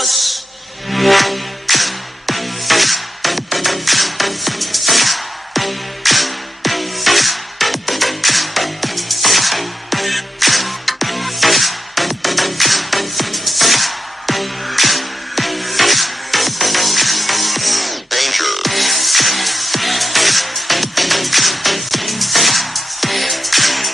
house.